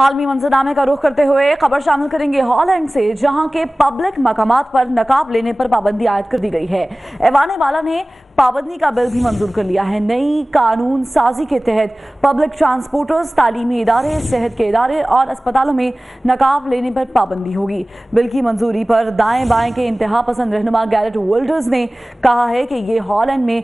आलमी मंजरनामे का रुख करते हुए खबर शामिल करेंगे हॉलैंड से, जहाँ के पब्लिक मकाम पर नकाब लेने पर पाबंदी आयद कर दी गई है। एवाने वाला ने पाबंदी का बिल भी मंजूर कर लिया है। नई कानून साजी के तहत पब्लिक ट्रांसपोर्टर्स, तालीमी इदारे, सेहत के इदारे और अस्पतालों में नकाब लेने पर पाबंदी होगी। बिल की मंजूरी पर दाएँ बाएँ के इंतहा पसंद रहनुमा गैरेट वर्ल्डर्स ने कहा है कि ये हॉलैंड में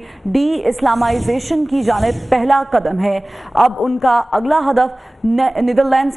डी इस्लामाइजेशन की जानब पहला कदम है। अब उनका अगला हदफ नीदरलैंड्स